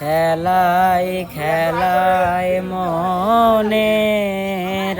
খেলাই খেলাই মনে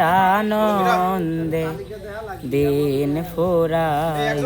রানন্দে। দিন ফুরাই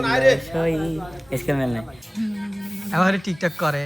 এবারে টিকটক করে।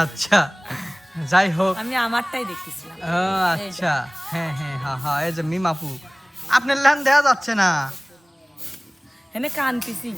আচ্ছা যাই হোক। আমি আমারটাই দেখতেছিলাম। ও আচ্ছা। হ্যাঁ হ্যাঁ হা হা এই যে মিমাপু আপনার লান দেওয়া যাচ্ছে না। এনে কানতেছি।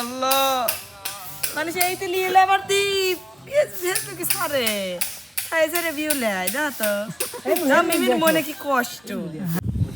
আল্লাহ মানে সেই তো লিয়ে আবার দ্বীপ ফেসবুকে সারে খাইছে রিভিউ লেয় না তো মিমির মনে কি কষ্ট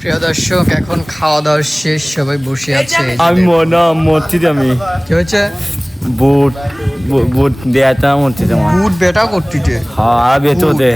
প্রিয় দর্শক এখন খাওয়া দাওয়া শেষ সবাই বসে আছে। আমি মনে মূর্তিতে আমি কি হয়েছে? বুট বুট দেয়াটা মূর্তিতে আমার। বুট বেটা করতিতে হ্যাঁ বেতো দে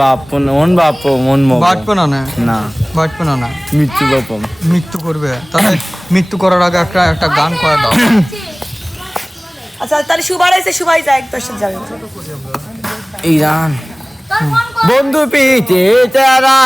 বাপ মন বাপ মন মগ বাটপো না না? না। বাটপো না? না মৃত্যু বাপ মৃত্যু করবে। তাহলে মৃত্যু করার আগে একটা একটা গান করে দাও। আচ্ছা তাহলে সুবার আছে সুবাই যায় এক দর্শক যাবে। ইরান। বন্ধু পিতে তারা।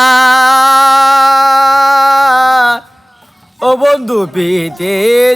ও বন্ধু পিতে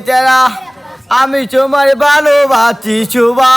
তারা আমি তোমার ভালোবাসি শুভা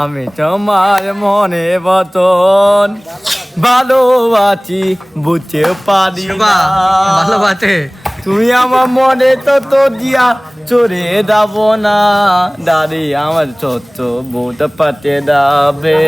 আমি তোমার মনে বতন ভালোবাসি বুঝতে পারি বাহ না। ভালো বাতে তুমি আমার মনে তো তো দিয়া চড়ে দাব না। দাদি আমার ছোট্ট বউটা পাতে দাবে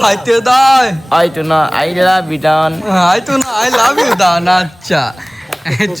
খাইতে দায় আই তো না আই লাভ বিটান আই তো না আই লাভ ইউ দান আচ্ছা।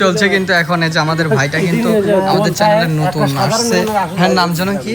চলছে কিন্তু এখন এই যে আমাদের ভাইটা কিন্তু আমাদের চ্যানেলের নতুন আসছে। হ্যাঁ নাম যেন কি?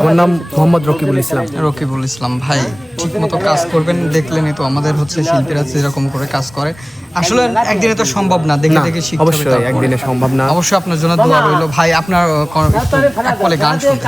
আমার নাম মোহাম্মদ রকিবুল ইসলাম। রকিবুল ইসলাম ভাই। ঠিক মতো কাজ করবেন দেখলেনই তো আমাদের হচ্ছে শিল্পীরা যেরকম করে কাজ করে। আসলে একদিনে তো সম্ভব না দেখে দেখে শিখতে হবে অবশ্যই একদিনে সম্ভব না। অবশ্যই আপনার জন্য দোয়া রইল। ভাই আপনার আহ, ক- একটু এক বলে গান শুনতে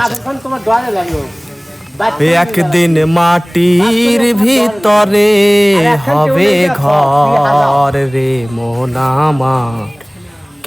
একদিন মাটির ভিতরে হবে ঘর রে মোনামা।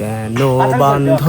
কেন বান্ধ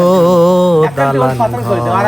দালান ঘর?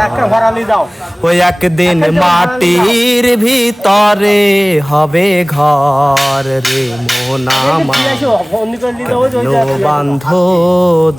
ওই একদিন মাটির ভিতরে হবে ঘর রে মন কেন বান্ধ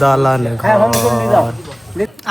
দালান ঘর?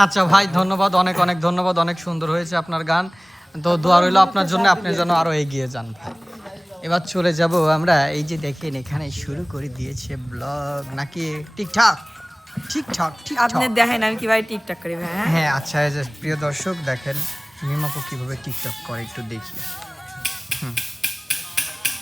আচ্ছা ভাই ধন্যবাদ অনেক অনেক ধন্যবাদ অনেক সুন্দর হয়েছে আপনার গান। তো দোয়া রইল আপনার জন্য আপনি যেন আরও এগিয়ে যান ভাই। এবার চলে যাব আমরা এই যে দেখেন এখানে শুরু করে দিয়েছে ব্লগ। নাকি? ঠিকঠাক ঠিকঠাক আপনি দেখেন আমি কীভাবে টিকটক করি ভাই হ্যাঁ? হ্যাঁ আচ্ছা এই যে প্রিয় দর্শক দেখেন মিমাপু কীভাবে টিকটক করে একটু দেখি।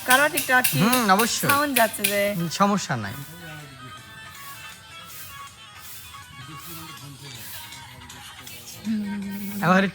কারও টিকটক কি হুম অবশ্যই। সাউন্ড যাচ্ছে যে? সমস্যা নাই।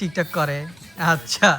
টিকটক করে। আচ্ছা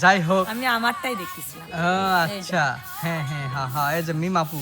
যাই হোক। আমি আমারটাই দেখতেছিলাম। ও, আচ্ছা। হ্যাঁ হ্যাঁ হ্যাঁ হ্যাঁ এই যে মিমাপু।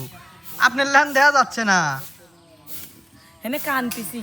আপনার ল্যান দেওয়া যাচ্ছে না। এনে কানতেছি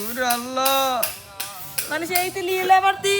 ওরে আল্লাহ মানে সেই তো লিয়ে আবার দি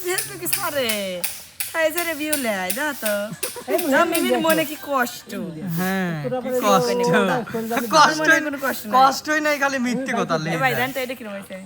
ফেসবুকে সারে খাইছে রিভিউ লেয় না তো মিমির মনে কি কষ্ট হ্যাঁ কি কষ্ট কষ্ট কোনো কষ্ট নাই। কষ্টই নাই খালি মিথ্যে কথা লেগে ভাই। দেন তো এটা কিরম হয়েছে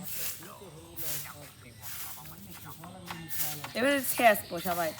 এবারে শেষ পো সবাই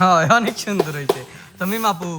হয় অনেক সুন্দর হয়েছে তো মিমাপু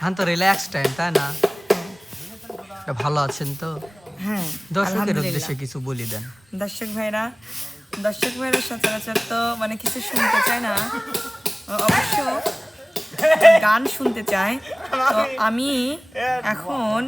হ্যাঁ তো রিল্যাক্স টাইম তাই না? ভালো আছেন তো? হ্যাঁ দর্শকের উদ্দেশ্যে কিছু বলি দেন। দর্শক ভাইরা দর্শক ভাইরা সচরাচর তো মানে কিছু শুনতে চায় না। অবশ্য গান শুনতে চায়। তো আমি এখন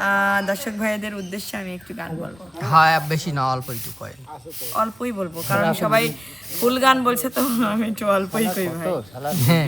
আহ, দর্শক ভাইদের উদ্দেশ্যে আমি একটু গান বলব। হ্যাঁ বেশি না অল্প একটু কয়। অল্পই বলব কারণ সবাই ফুল গান বলছে তো আমি একটু অল্পই কই ভাই। হ্যাঁ।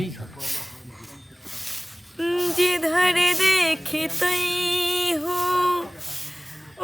जिधर देखते हो,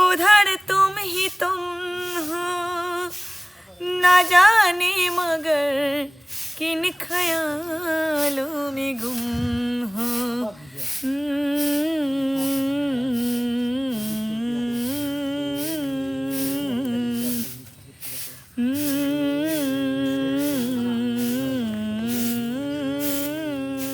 उधर तुम ही तुम हो। न जाने मगर किन ख्यालों में गुम हो।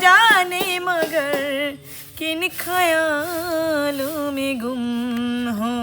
जाने मगर किन ख्यालों में गुम हो?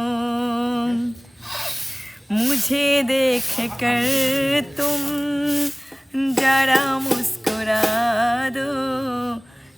मुझे देख कर तुम जरा मुस्कुरा दो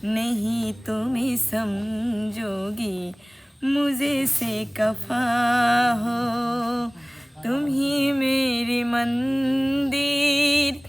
नहीं, तुम्हें समझोगी मुझे से कफा हो। तुम ही मेरी मंदिर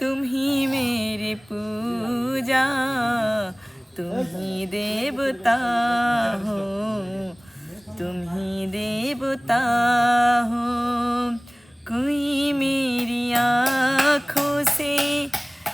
तुम ही मेरी पूजा, तुम ही देवता हो, तुम ही देवता हो। कोई मेरी आँखों से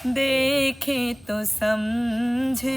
देखे तो समझे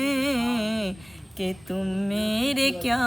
कि तुम मेरे क्या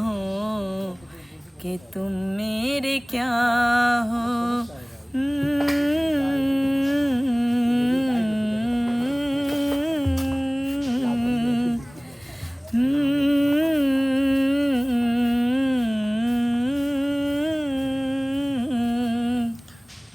हो, कि तुम मेरे क्या हो।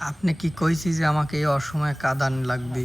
আপনি কি কইছি যে আমাকে এই অসময়ে কাদান লাগবে?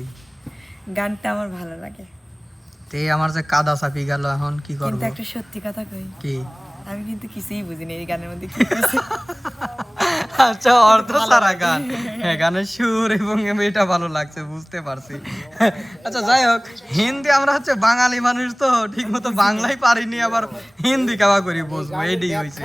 গানটা আমার ভালো লাগে। তে আমার যে কাদা চাপি গেল এখন কি করব? কিন্তু একটা সত্যি কথা কই। কি? আমি কিন্তু কিছুই বুঝিনি এই গানের মধ্যে কি আছে। আচ্ছা অর্থ সারা গান। হ্যাঁ গানের সুর এবং এটা ভালো লাগছে বুঝতে পারছি। আচ্ছা যাই হোক হিন্দি আমরা হচ্ছে বাঙালি মানুষ তো ঠিক মতো বাংলাই পারিনি আবার হিন্দি কাবা করি বুঝব? এটাই হয়েছে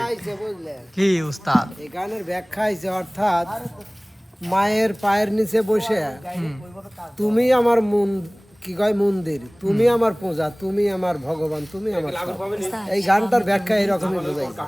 কি উস্তাদ? এই গানের ব্যাখ্যা হয়েছে অর্থাৎ মায়ের পায়ের নিচে বসে তুমি আমার মন কি কয় মন্দির? তুমি আমার পূজা তুমি আমার ভগবান তুমি আমার এই গানটার ব্যাখ্যা এরকমই বোঝাইছে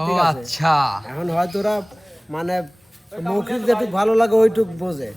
ও আচ্ছা। এখন হয়তো ওরা মানে মৌখিক যেটুক ভালো লাগে ওইটুক বোঝে।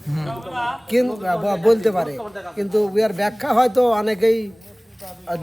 কিন্তু বলতে পারে। কিন্তু ইয়ার ব্যাখ্যা হয়তো অনেকেই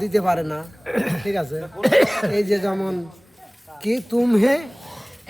দিতে পারে না। ঠিক আছে? এই যে যেমন কি তুমহে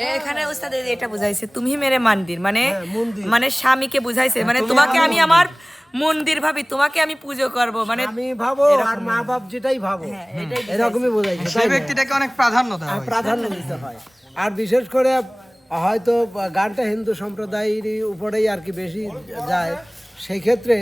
এখানে ওস্তাদ এটা বুঝাইছে তুমি মেরে মন্দির। মানে হ্যাঁ। মানে স্বামীকে বুঝাইছে। মানে তোমাকে আমি আমার মন্দির ভাবি তোমাকে আমি পুজো করব। মানে আমি ভাবো আর মা বাপ যেটাই ভাবো। এরকমই বোঝাইছে সেই ব্যক্তিটাকে অনেক প্রাধান্য দেওয়া হয় প্রাধান্য দিতে হয়। আর বিশেষ করে হয়তো গানটা হিন্দু সম্প্রদায়ের উপরেই আর কি বেশি যায় সেই ক্ষেত্রে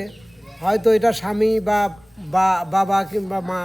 হয়তো এটা স্বামী বা বা- বাবা কিংবা মা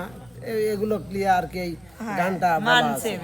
এগুলো ক্লিয়ার আর কি এই গানটা মানছে আছে।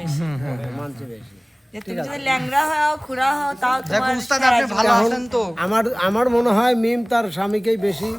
বেশি। হ্যাঁ, হ্যাঁ, মানছে বেশি যে তুমি যদি ল্যাংড়া হও খুড়া হও তাও দেখো তোমার উস্তাদ সারা আপনি জীবন- ভালো আছেন তো? আমার আমার মনে হয় মিম তার স্বামীকেই বেশি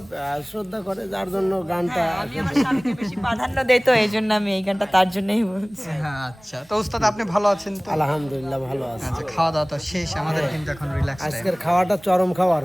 শ্রদ্ধা করে যার জন্য গানটা আমি আমার স্বামীকে বেশি প্রাধান্য দেই তো এই জন্য আমি এই গানটা তার জন্যই বলছি। হ্যাঁ আচ্ছা। তো উস্তাদ আপনি ভালো আছেন তো? আলহামদুলিল্লাহ ভালো আছে। আচ্ছা খাওয়া দাওয়া তো শেষ আমাদের কিন্তু এখন রিল্যাক্স আজকের খাওয়াটা চরম খাওয়ার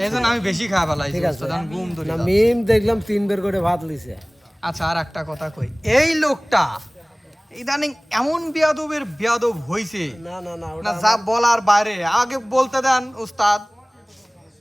এই জন্য আমি বেশি খাওয়া মিম দেখলাম তিন বের করে ভাত লিছে। আচ্ছা আর একটা কথা কই। এই লোকটা ইদানিং এমন বিয়াদবের বিয়াদব হইছে। না না না না যা বলার বাইরে। আগে বলতে দেন উস্তাদ।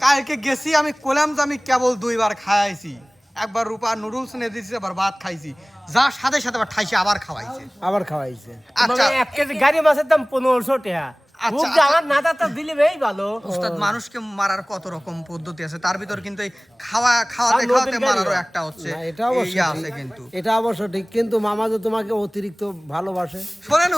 কালকে গেছি আমি কোলাম যে আমি কেবল দুইবার খাইছি একবার রূপা নুডলস এনে দিয়েছি আবার ভাত খাইছি। যা সাথে সাথে আবার ঠাইছে আবার খাওয়াইছে। আবার খাওয়াইছে। আচ্ছা। এক কেজি গাড়ি মাছের দাম পনেরোশো টাকা। আচ্ছা, আচ্ছা। আমার নাদা তো দিলে বেই ভালো। উস্তাদ মানুষকে মারার কত রকম পদ্ধতি আছে? তার ভিতর কিন্তু এই খাওয়া খাওয়াতে খাওয়াতে মারারও একটা হচ্ছে এটা অবশ্য ইয়ে আছে কিন্তু। এটা অবশ্য ঠিক কিন্তু মামা যে তোমাকে অতিরিক্ত ভালোবাসে। শোনেন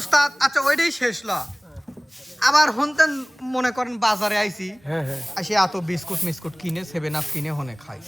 উস্তাদ আচ্ছা ওইটাই শেষ ল। আবার হনতেন মনে করেন বাজারে আইছি। হ্যাঁ হ্যাঁ। আসে এত বিস্কুট মিস্কুট কিনে সেভেন আপ কিনে হনে খাই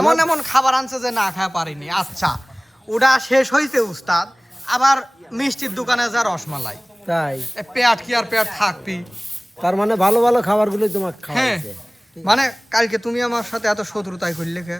এমন এমন খাবার আনছে যে না খায় পারিনি। আচ্ছা ওটা শেষ হইছে উস্তাদ আবার মিষ্টির দোকানে যা রসমালাই। তাই। পেট কি আর পেট থাকবি? তার মানে ভালো ভালো খাবারগুলোই তোমাকে হ্যাঁ মানে কালকে তুমি আমার সাথে এত শত্রুতাই করলে কে?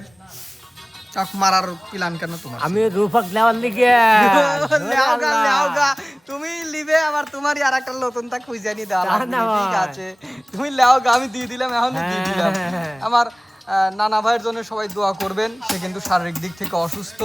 চাক মারার প্ল্যান কেন তোমার আমি রূপক নেওয়ার লিগে। লেওগা, লেওগা। তুমি লিবে আবার তোমারই আর একটা নতুন তা খুঁজে নি লাগবে, ঠিক আছে। তুমি লেওগা আমি দিয়ে দিলাম এখন দিয়ে দিলাম। হ্যাঁ। আমার নানা ভাইয়ের জন্য সবাই দোয়া করবেন। সে কিন্তু শারীরিক দিক থেকে অসুস্থ।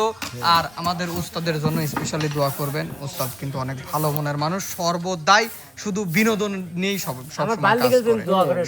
আর আমাদের উস্তাদের জন্য স্পেশালি দোয়া করবেন। উস্তাদ কিন্তু অনেক ভালো মনের মানুষ। সর্বদাই শুধু বিনোদন নিয়েই সব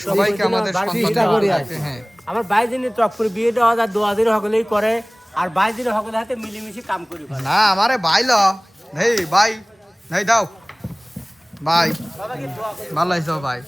সবাইকে আমাদের হ্যাঁ। আমার বাইরে দিনে বিয়ে দেওয়া যায় দোয়া দিনে সকলেই করে। আর বাইরে দিনে সকলের হাতে মিলেমিশে কাম করি। না আমারে ভাই ল। নেই ভাই নেই দাও। ভাই ভালো ভাই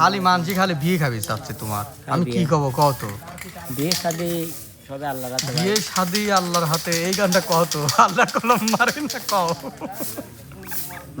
খালি মানছি খালি বিয়ে খাবি চাচ্ছে তোমার। আমি কি কব কত বিয়ে শাদি সবে আল্লাহ হাতে বিয়ে শাদি আল্লাহর হাতে এই গানটা কত আল্লাহ কলম মারেন না কও।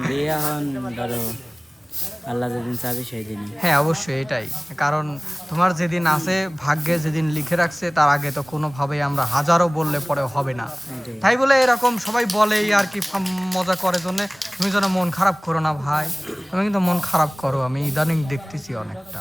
বিয়ে হন ধরো আল্লাহ যেদিন চাবি সেই দিনই হ্যাঁ অবশ্যই এটাই। কারণ তোমার যেদিন আছে ভাগ্যে যেদিন লিখে রাখছে তার আগে তো কোনোভাবেই আমরা হাজারও বললে পরে হবে না। তাই বলে এরকম সবাই বলেই আর কি মজা করে জন্য। তুমি যেন মন খারাপ করো না ভাই। তুমি কিন্তু মন খারাপ করো আমি ইদানিং দেখতেছি অনেকটা।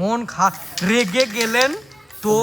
মন খা রেগে গেলেন তো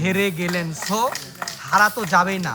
হেরে গেলেন সো হারা তো যাবেই না।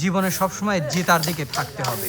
জীবনে সবসময় জেতার দিকে থাকতে হবে।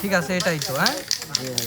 ঠিক আছে এটাই তো হ্যাঁ?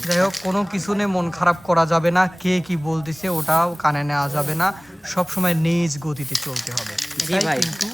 যাই হোক কোনো কিছু নিয়ে মন খারাপ করা যাবে না। কে কি বলতেছে ওটাও কানে নেওয়া যাবে না। সবসময় নিজ গতিতে চলতে হবে। কিন্তু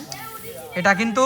এটা কিন্তু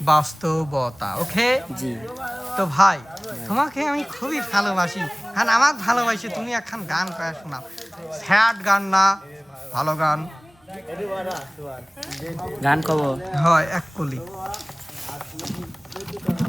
বাস্তবতা ওকে? জি। তো ভাই তোমাকে আমি খুবই ভালোবাসি। কারণ আমার ভালোবাসি তুমি একখান গান করে শোনাও। স্যাড গান না ভালো গান। গান কব। হয় এক কলি।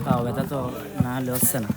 পাও ব্যথা তো না হলে হচ্ছে না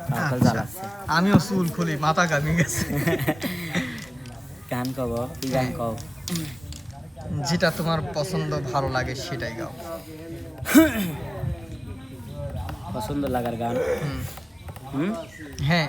জ্বালাচ্ছে। আমিও চুল খুলি মাথা গেছে। গান কব কি গান কব যেটা তোমার পছন্দ ভালো লাগে সেটাই গাও। পছন্দ লাগার গান? হ্যাঁ।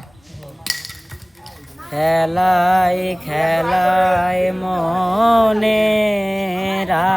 খেলায় খেলায় মনে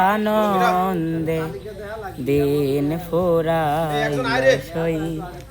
আনন্দে। দিন ফুরাই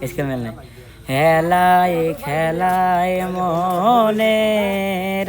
স্কেল মেল নাই। খেলায় মনে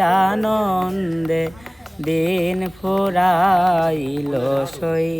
আনন্দে দিন ফুরাইল সই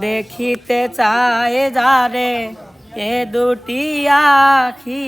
দেখিতে চায় যারে এ দুটি আখি।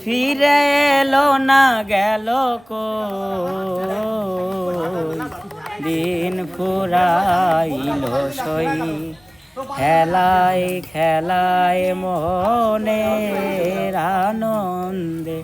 ফিরে এলো না গেল কো দিন ফুরাইল সই। খেলায় খেলায় মনে আনন্দে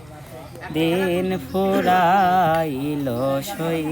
দিন ফুরাইল সই।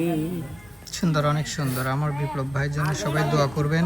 সুন্দর অনেক সুন্দর। আমার বিপ্লব ভাইয়ের জন্য সবাই দোয়া করবেন।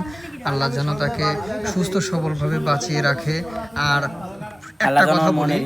আল্লাহ যেন তাকে সুস্থ সবলভাবে বাঁচিয়ে রাখে। আর একটা কথা বলি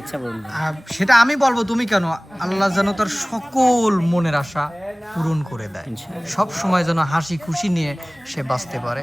সেটা আমি বলব তুমি কেন? আল্লাহ যেন তার সকল মনের আশা পূরণ করে দেয়। সব সময় যেন হাসি খুশি নিয়ে সে বাঁচতে পারে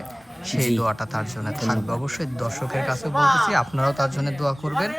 সেই দোয়াটা তার জন্য থাকবে। অবশ্যই দর্শকের কাছে বলতেছি আপনারাও তার জন্য দোয়া করবেন।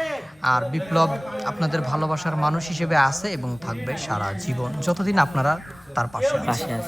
আর বিপ্লব আপনাদের ভালোবাসার মানুষ হিসেবে আছে এবং থাকবে সারা জীবন যতদিন আপনারা তার পাশে আছেন।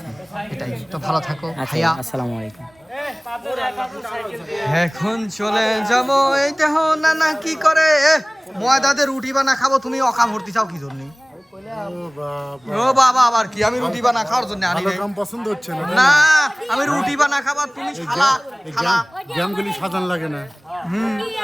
এটাই। তো ভালো থাকো আচ্ছা ভাইয়া। আসসালামু আলাইকুম। এখন চলে যাব এই দেহ না না কি করে? ময়দাতে রুটি বানা খাব তুমি অকাম ভর্তি চাও কি জন্য? ও বাবা আবার কি? আমি রুটি বানা খাওয়ার জন্য আনি নাই। পছন্দ হচ্ছে না না? আমি রুটি বানা খাবার তুমি খালা খালা গ্যামগুলি সাজান লাগে না।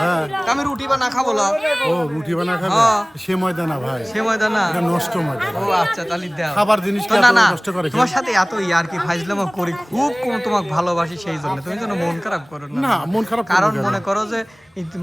হ্যাঁ। আমি রুটি বানা খাব লা ও রুটি বানা খাবে? হ্যাঁ। সে ময়দা ভাই। সে ময়দা এটা নষ্ট ময়দা ও আচ্ছা তাহলে দাও। খাবার জিনিস না না নষ্ট করে তোমার সাথে এত ইয়ার কি ফাইজলামো করি। খুব কম তোমাকে ভালোবাসি সেই জন্য। তুমি যেন মন খারাপ করো না। না, মন খারাপ কারণ মনে করো যে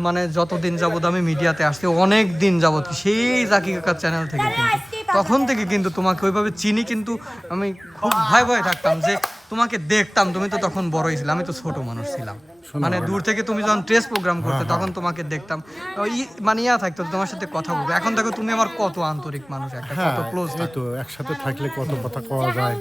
মানে যতদিন যাবত আমি মিডিয়াতে আসছি অনেক দিন যাবত সেই জাকি কাকার চ্যানেল থেকে কিন্তু তখন থেকে কিন্তু তোমাকে ওইভাবে চিনি কিন্তু আমি খুব ভয় ভয় থাকতাম যে তোমাকে দেখতাম তুমি তো তখন বড়ই ছিল আমি তো ছোট মানুষ ছিলাম। মানে দূর থেকে তুমি যখন টেস্ট প্রোগ্রাম করতে তখন তোমাকে দেখতাম। ওই মানে ইয়া থাকতো তোমার সাথে কথা বলব। এখন দেখো তুমি আমার কত আন্তরিক মানুষ একটা হ্যাঁ কত ক্লোজ তো একসাথে থাকলে কত কথা কওয়া যায়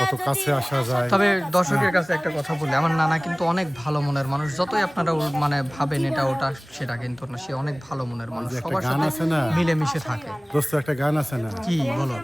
কত কাছে আসা যায়। তবে দর্শকের কাছে একটা কথা বলি আমার নানা কিন্তু অনেক ভালো মনের মানুষ যতই আপনারা মানে ভাবেন এটা ওটা সেটা কিন্তু না সে অনেক ভালো মনের মানুষ সবার সাথে মিলেমিশে থাকে। দোস্ত একটা গান আছে না? কি বলো।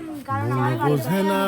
মন বোঝে না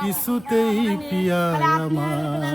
কিছুতেই পিয়া আমার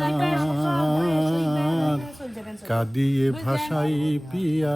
কাঁদিয়ে ভাষাই পিয়া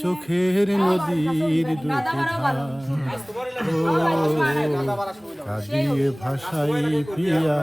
চোখের নদীর দুটি কাঁদিয়ে ভাষাই পিয়া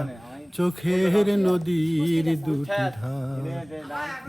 চোখের নদীর দুটি ধার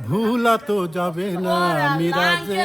ভুলা তো যাবে না মিরাজে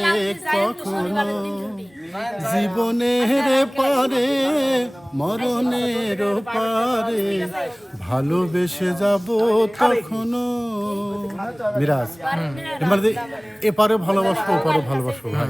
কখনো জীবনের পারে মরণের পারে ভালোবেসে যাব তখনো মিরাজ। এবার দে- এপারে ভালোবাসবো ওপারে ভালোবাসবো ভাই।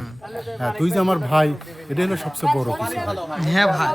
হ্যাঁ তুই যে আমার ভাই এটা হলো সবচেয়ে বড় কিছু হ্যাঁ ভাই।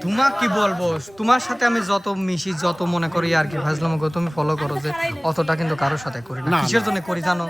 তোমার কি বলব? তোমার সাথে আমি যত মিশি যত মনে করি আর কি ভাজলাম তুমি ফলো করো যে অতটা কিন্তু কারোর সাথে করি না। কিসের জন্য করি জানো?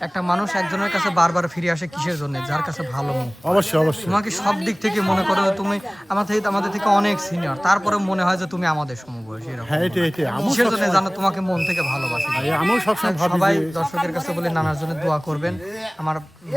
একটা মানুষ একজনের কাছে বারবার ফিরে আসে কিসের জন্য? যার কাছে ভালো মুখ। অবশ্যই অবশ্যই। তোমাকে সব দিক থেকে মনে করো যে তুমি আমার থেকে আমাদের থেকে অনেক সিনিয়র তারপরে মনে হয় যে তুমি আমাদের সমবয়সী এরকম হ্যাঁ এটা এটা আমি জন্য জানো? তোমাকে মন থেকে ভালোবাসি। আমিও সবসময় সবাই দর্শকের কাছে বলে নানার জন্য দোয়া করবেন। আমার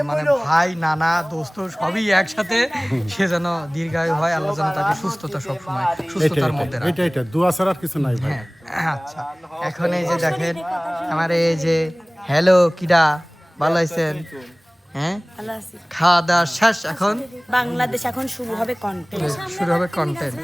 মানে ভাই নানা দোস্ত সবই একসাথে সে যেন দীর্ঘায়ু হয় আল্লাহ যেন তাকে সুস্থতা সবসময় সুস্থতার মধ্যে এটা রাখে। এটা এটা দোয়া ছাড়া আর কিছু নাই ভাই। হ্যাঁ আচ্ছা। এখন এই যে দেখেন আমার এই যে হ্যালো কিডা ভালো আছেন? হ্যাঁ? খাওয়া দাওয়া শেষ এখন? বাংলাদেশ এখন শুরু হবে কন্টেন্ট শুরু হবে কন্টেন্ট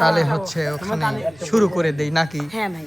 তাহলে হচ্ছে ওখানে শুরু করে দেই নাকি? হ্যাঁ ভাই।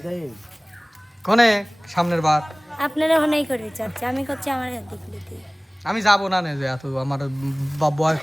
কোনে সামনের বার? আপনারা ওখানেই করে চাচ্ছে আমি করছি আমার দিকলিতে আমি যাব না নে যে এত আমার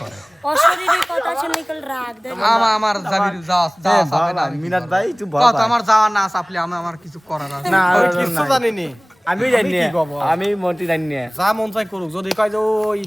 করে। অশরীরের কথা শুনে কল রাগ দেয় আমার আমার যাবি যাওয়া যাওয়া যাবে না আমি মিনাত? ভাই বাবা আমার যাওয়া না চাপলে আমি আমার কিছু করার আছে? না কিছু জানি নি। আমি জানি কি কব? আমি মন্ত্রী জানি না যা মন চাই করুক। যদি কয় যে ওই।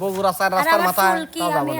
বগুড়া চার রাস্তার মাথায় আমি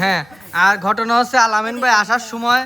হ্যাঁ আর ঘটনা হচ্ছে আলামিন ভাই আসার সময়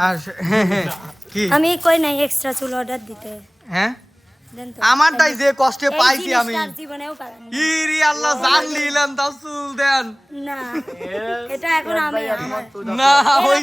আর হ্যাঁ হ্যাঁ। কি? আমি কই নাই এক্সট্রা চুল অর্ডার দিতে। হ্যাঁ? দেন তো। আমারটাই যে কষ্টে পাইছি আমি। ইরি আল্লাহ জান তা চুল দেন। না এটা এখন আমি না ওই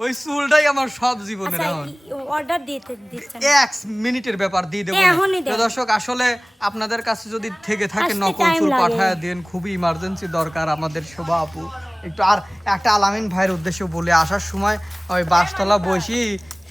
ওই চুলটাই আমার সব জীবনের আচ্ছা এখন। অর্ডার দিতে দিচ্ছেন। এক মিনিটের ব্যাপার দিয়ে দেবো দর্শক আসলে আপনাদের কাছে যদি থেকে থাকে নকল চুল পাঠায় দেন খুবই ইমার্জেন্সি দরকার আমাদের শোভা আপু। একটু আর একটা আলামিন ভাইয়ের উদ্দেশ্যে বলে আসার সময় ওই বাসতলা বসি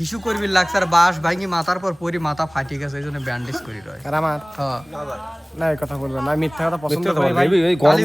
হিসু করবি লাগছে আর বাস ভাঙি মাথার পর পরি মাথা ফাটি গেছে এই জন্য ব্যান্ডেজ করি রয়। আর আমার? হ্যাঁ। না এই কথা বলবেন না মিথ্যা কথা পছন্দ করি ভাই।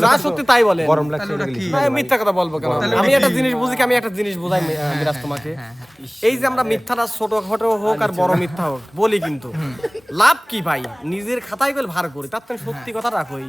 যা সত্যি তাই বলে গরম তাহলে ওটা মিথ্যা কথা বলব কেন? আমি একটা জিনিস বুঝি কি আমি একটা জিনিস বুঝাই মি- মিরাজ তোমাকে। এই যে আমরা মিথ্যাটা ছোট খাটো হোক আর বড় মিথ্যা হোক বলি কিন্তু। লাভ কি ভাই? নিজের খাতায় গেলে ভার করি তার থেকে সত্যি কথা রাখোই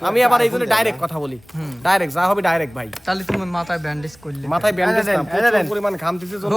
আমি আবার এই জন্য ডাইরেক্ট কথা বলি। ডাইরেক্ট যা হবে ডাইরেক্ট ভাই। তাহলে তুমি মাথায় ব্যান্ডেজ করলে। মাথায় ব্যান্ডেজ না প্রচুর পরিমাণ ঘাম দিতে জন্য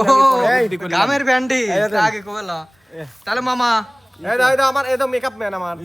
ব্যান্ডেজ আগে কোবেলা তাহলে মামা। এই দাও, আমার এই দাও মেকআপ ম্যান আমার।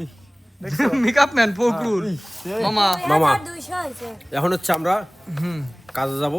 মেকআপ ম্যান ফকরুল মামা মামা এখন হচ্ছে আমরা কাজে যাব।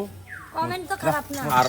কমেন্ট তো খারাপ না। আর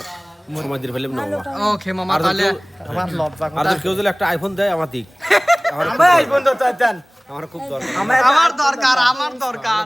সময় ফেলে নেব ওকে মামা তাহলে আমার লজ্জা আর কেউ যদি একটা আইফোন দেয় আমার দিক। আমার খুব ভাই বন্ধু চাচান আমার খুব দরকার। আমার দরকার আমার দরকার।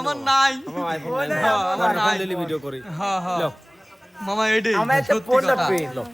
আমার নাই। আমার আইফোন নাই। হ্যাঁ, আমার আমার নাই। ভিডিও করি। হ্যাঁ হ্যাঁ। মামা এটাই।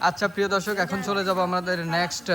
আচ্ছা প্রিয় দর্শক এখন চলে যাব আমাদের নেক্সট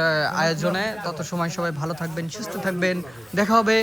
আয়োজনে। তত সময় সবাই ভালো থাকবেন সুস্থ থাকবেন। দেখা হবে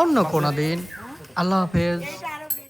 অন্য কোনো দিন। আল্লাহ হাফেজ।